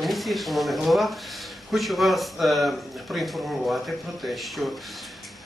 Комісії, шановний голова, хочу вас е, проінформувати про те, що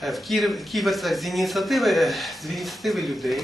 е, в Ківерцях з ініціативи, з ініціативи людей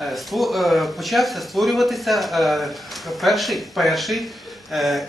е, ство- е, почався створюватися е, перший, перший е,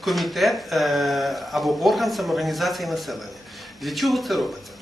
комітет е, або орган самоорганізації населення. Для чого це робиться?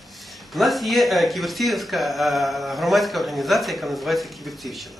У нас є е, Ківерцівська е, громадська організація, яка називається Ківерцівщина.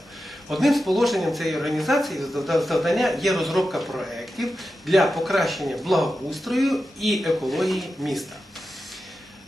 Одним з положенням цієї організації завдання є розробка проєктів для покращення благоустрою і екології міста.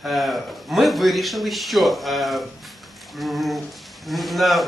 Е, Ми вирішили, що е,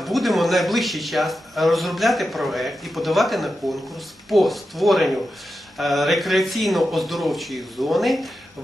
будемо найближчий час розробляти проєкт і подавати на конкурс по створенню е, рекреаційно-оздоровчої зони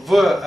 в,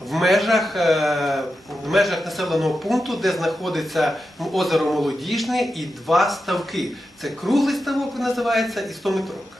в, межах, е, в межах населеного пункту, де знаходиться озеро Молодіжне і два ставки. Це круглий ставок називається і 100-метровка.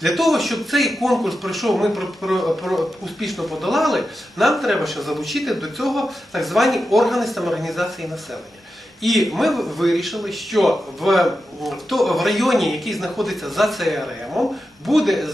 Для того, щоб цей конкурс пройшов, ми про, про, про, успішно подолали, нам треба ще залучити до цього так звані органи самоорганізації населення. І ми вирішили, що в, в, то, в районі, який знаходиться за ЦРМом, буде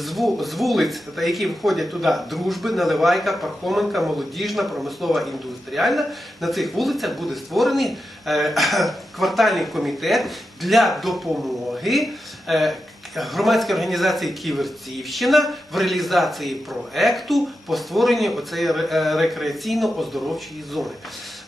з, вулиць, які входять туди Дружби, Наливайка, Пархоменка, Молодіжна, Промислова, Індустріальна. На цих вулицях буде створений е, квартальний комітет для допомоги. Е, громадської організації Ківерцівщина в реалізації проекту по створенню оцеї е, рекреаційно-оздоровчої зони.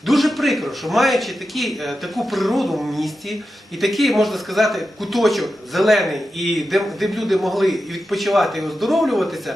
Дуже прикро, що маючи такі, е, таку природу в місті і такий, можна сказати, куточок зелений, і де, де б люди могли відпочивати і оздоровлюватися,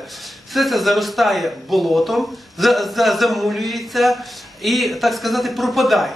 все це заростає болотом, за, за, замулюється і, так сказати, пропадає.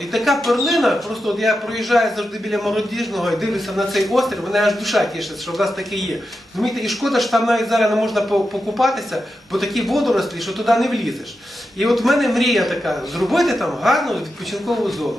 І така перлина, просто от я проїжджаю завжди біля Молодіжного і дивлюся на цей острів, мене аж душа тішить, що в нас таке є. Розумієте, і шкода, що там навіть зараз не можна покупатися, бо такі водорослі, що туди не влізеш. І от в мене мрія така зробити там гарну відпочинкову зону.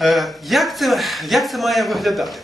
Е, Як це, як це має виглядати?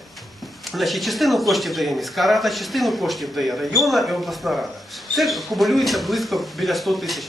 Значить, частину коштів дає міська рада, частину коштів дає районна і обласна рада. Це кумулюється близько біля 100 тисяч,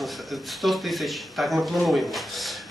100 тисяч, так ми плануємо.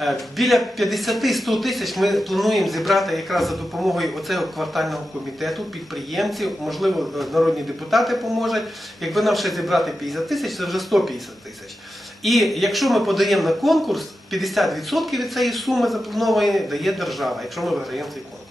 Е, Біля 50-100 тисяч ми плануємо зібрати якраз за допомогою оцього квартального комітету, підприємців, можливо, е, народні депутати поможуть. Якби нам ще зібрати 50 тисяч, це вже 150 тисяч. І якщо ми подаємо на конкурс, 50% від цієї суми запланованої дає держава, якщо ми виграємо цей конкурс.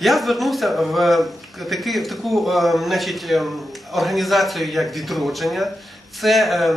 Я звернувся в таки, в таку е, значить, ем, організацію, як відродження. Це е,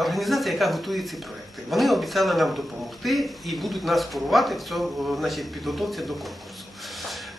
організація, яка готує ці проекти. Вони обіцяли нам допомогти і будуть нас курувати в цьому е, підготовці до конкурсу.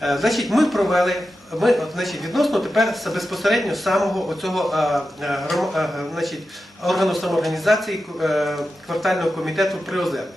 Е, Значить, ми провели, ми, значить, відносно тепер безпосередньо самого оцього е, е, е, значить, органу самоорганізації е, квартального комітету Приозерне.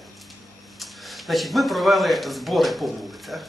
Значить, ми провели збори по вулицях,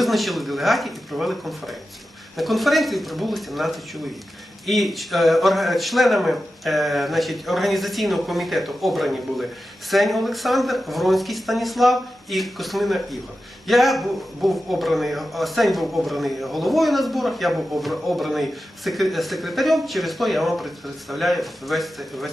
визначили делегатів і провели конференцію. На конференцію прибуло 17 чоловік. І е, членами е, значить, організаційного комітету обрані були Сень Олександр, Вронський Станіслав і Кослина Ігор. Я був, обраний, е, Сень був обраний головою на зборах, я був обраний секре- секретарем, через то я вам представляю весь цей весь.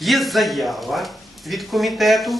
Є заява від комітету.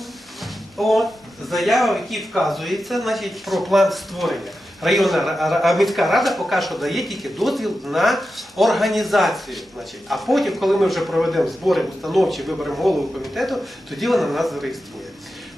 От, заява, в якій вказується значить, про план створення. Районна міська рада поки що дає тільки дозвіл на організацію. Значить. А потім, коли ми вже проведемо збори установчі, виберемо голову комітету, тоді вона нас зареєструє.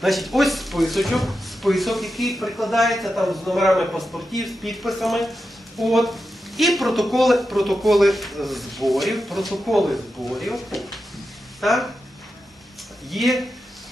Значить, ось списочок, список, який прикладається там з номерами паспортів, з підписами. От. І протоколи, протоколи зборів, протоколи зборів. Так? є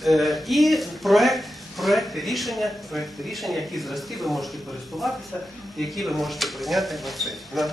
е, і проект, проект рішення, проект рішення, які зразки ви можете користуватися, які ви можете прийняти на це. На...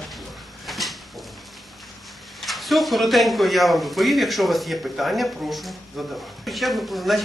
Все, коротенько я вам доповів. Якщо у вас є питання, прошу задавати.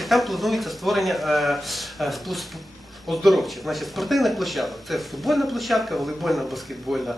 Там планується створення е, е, оздоровчих, спортивних площадок. Це футбольна площадка, волейбольна, баскетбольна,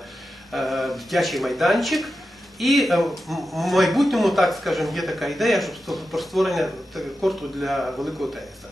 е, дитячий майданчик. І в майбутньому, так скажемо, є така ідея, щоб про створення корту для великого теніса.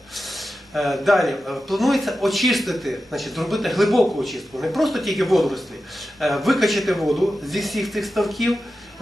Е, Далі е, планується очистити, значить, зробити глибоку очистку, не просто тільки водорослі, е, викачати воду зі всіх цих ставків,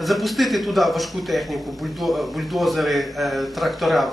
запустити туди важку техніку, бульдозери, е, трактора,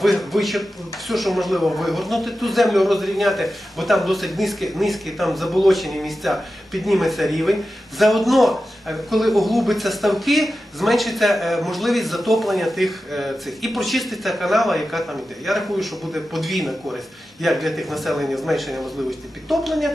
все, що можливо, вигорнути, ту землю розрівняти, бо там досить низькі, там заболочені місця, підніметься рівень. Заодно, е, коли оглубиться ставки, зменшиться е, можливість затоплення тих цих і прочиститься канава, яка там йде. Я рахую, що буде подвійна користь як для тих населення, зменшення можливості підтоплення.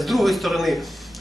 З другої сторони,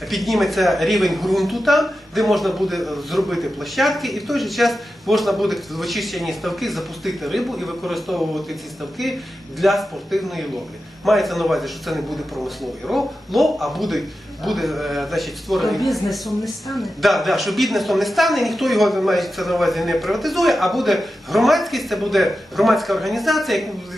підніметься рівень ґрунту там, де можна буде е, зробити площадки, і в той же час можна буде в очищені ставки запустити рибу і використовувати ці ставки для спортивної ловлі. Мається на увазі, що це не буде промисловий лов, а буде, буде е, значить, То створений бізнесом не стане. Да, да, що бізнесом не стане, ніхто його мається на увазі не приватизує, а буде громадськість, це буде громадська організація, яка буде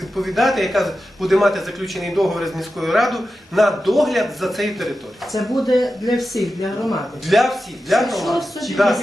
відповідати, яка буде мати заключений договір з міською радою на догляд за цією територією. Це буде для всіх, для громади. Для всіх, для громади. Да.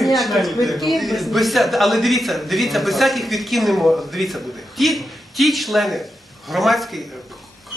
без але дивіться, дивіться, без всяких відків не мо- дивіться буде. Ті, ті члени громадської,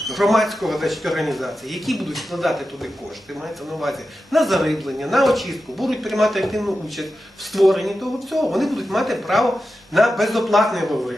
громадського значить, організації, які будуть вкладати туди кошти, мається на увазі на зариблення, на очистку, будуть приймати активну участь в створенні того всього, вони будуть мати право на безоплатний лов.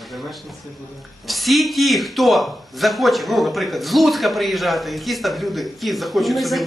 А де мешканці буде? Всі ті, хто захоче, ну, наприклад, з Луцька приїжджати, якісь там люди, які захочуть собі.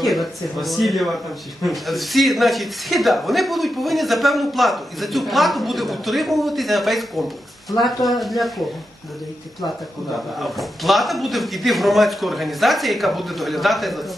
Васильєва там чи всі, значить, всі, да, вони будуть повинні за певну плату. І за цю плату буде утримуватися весь комплекс. Плата для кого буде йти? Плата куди? Буде? Плата буде йти в громадську організацію, яка буде доглядати за це.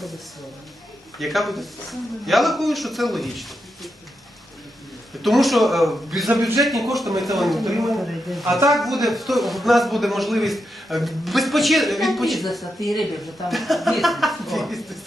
Яка буде? Я рахую, що це логічно. Тому що е, за бюджетні кошти ми цього не отримаємо. А так буде, в то- в нас буде можливість е, безпочи... Відпочити. бізнес, а ти риби вже там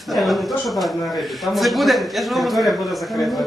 ну не то, що на, на рибі. Там Це буде- я ж вам територія буде закрита.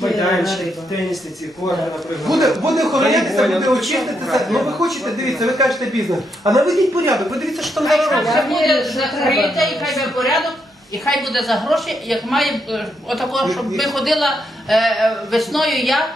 Майданчик, тенісні ці корти, наприклад. Буде, буде охоронятися, буде ну, очиститися. Ну ви хочете, дивіться, ви кажете бізнес. А наведіть порядок, ви дивіться, що там зараз робиться. вірю, закрите, і хай порядок, і хай буде за гроші, як має е, отако, щоб би ходила е, е, весною я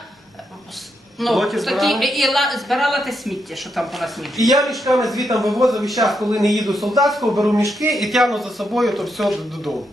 ну, такі, збирала? і ла- збирала те сміття, що там по сміття. І я мішками звітом вивозив і зараз, коли не їду солдатського, беру мішки і тягну за собою то все додому.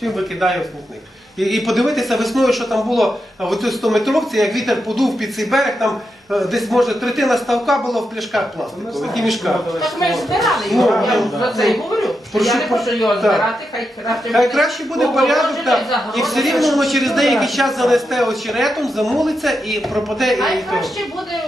Чим викидаю в смітник. І, і подивитися весною, що там було в цій 100 метровці, як вітер подув під цей берег, там е, десь може третина ставка було в пляшках пластикових і мішках. Так ми ж збирали Ну, його, я ну, за це і говорю. Про Я не хочу його так. збирати, хай краще Хай краще буде порядок, так. і все рівно воно через деякий час залисте очеретом, замулиться і пропаде. І, Хай краще буде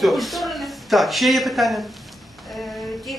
культурне. Так, ще є питання? Е, Ті,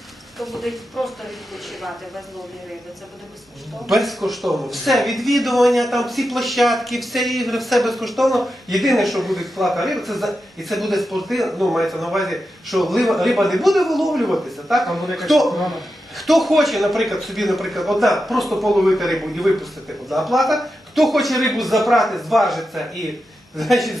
хто будуть просто відпочивати без ловлі риби, це буде безкоштовно. Безкоштовно. Все, відвідування, там всі площадки, всі ігри, все безкоштовно. Єдине, що буде плата риби, це за і це буде спортивно, ну мається на увазі, що лива- риба не буде виловлюватися, так? Там буде якась Хто, хто хоче, наприклад, собі, наприклад, одна, просто половити рибу і випустити одна плата. Хто хоче рибу забрати, зважиться і значить,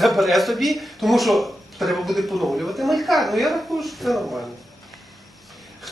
забере собі, тому що треба буде поновлювати малька. Ну я рахую, що це нормально.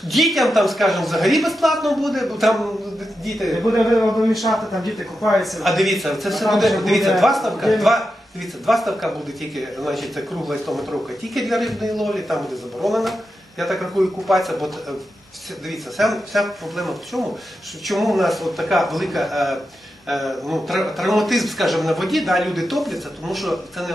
Дітям там, скажімо, взагалі безплатно буде, бо там діти. Не буде мішати, там діти купаються. А дивіться, це все буде, дивіться, два ставка, два, дивіться, два ставка буде тільки, значить, це кругла 100 метровка тільки для рибної ловлі, там буде заборонено. Я так рахую купатися, бо е, дивіться, вся, вся проблема в чому, що чому в нас от така велика е, е, ну, травматизм, скажімо, на воді, да, люди топляться, тому що це не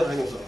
організовано.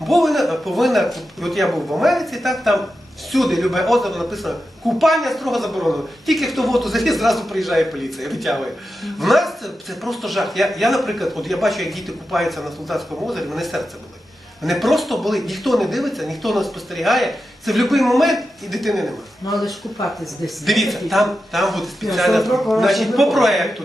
Бо Повинна, повинна, от я був в Америці, так, там всюди, любе озеро написано, купання строго заборонено. Тільки хто в воду заліз, зразу приїжджає поліція, витягує. В нас це, це просто жах. Я, я, наприклад, от я бачу, як діти купаються на Султанському озері, мене серце болить. Вони просто болить, ніхто не дивиться, ніхто не спостерігає. Це в будь-який момент і дитини немає. Але ж купатись десь. Дивіться, там, там буде спеціальна. Значить, по проекту,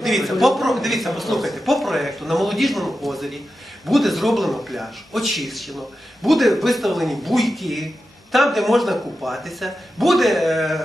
дивіться, по про, дивіться, послухайте, по проекту на молодіжному озері буде зроблено пляж, очищено, буде виставлені буйки, там, де можна купатися, буде е,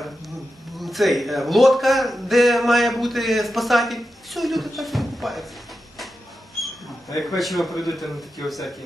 цей е, лодка, де має бути спасатель. Все, люди так собі купаються. А як вечором прийдуть на такі всякі.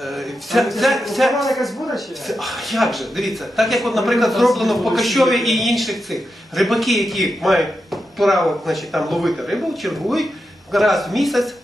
Е, Вся, вся, вся, якась буде? А як же, дивіться, так як, от, наприклад, зроблено в Покащові і інших цих рибаки, які мають право значить, там, ловити рибу, чергують раз в місяць,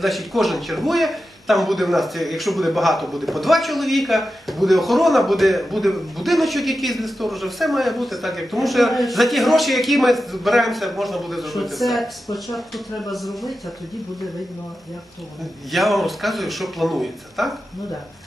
значить, кожен чергує, Там буде в нас, якщо буде багато, буде по два чоловіка, буде охорона, буде, буде будиночок якийсь для сторожа, все має бути так, як тому що за ті гроші, які ми збираємося, можна буде зробити все. спочатку треба зробити, а тоді буде видно, як то. Я вам розказую, що планується, так? Ну так, плані.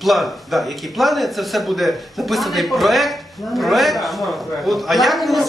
Плани, да, які плани, це все буде написаний Плани проект, Плани. проект. От, а Плани як воно,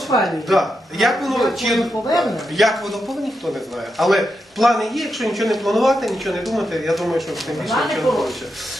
да, як воно, Як чи, воно поверне? як воно повинно, ніхто не знає. Але плани є, якщо нічого не планувати, нічого не думати, я думаю, що тим більше нічого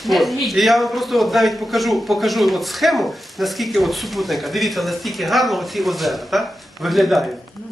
не вийде. І я вам просто от навіть покажу, покажу от схему, наскільки от супутника. Дивіться, наскільки гарно оці озера, так? Виглядають. Ну.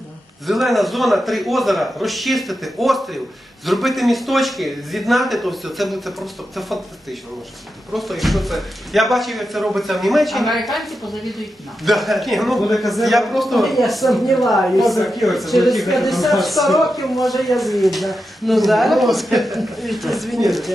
Зелена зона, три озера, розчистити острів, зробити місточки, з'єднати то все. Це, буде- це просто це фантастично може бути. Просто якщо це. Я бачив, як це робиться в Німеччині. Американці позавідують нам. Да, ні, ну, Буде казати- я просто. Я сумніваюся. Через 50-100 років може я згідна. Ну зараз, звініть.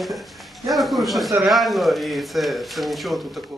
Я рахую, що це реально і це, це нічого тут такого.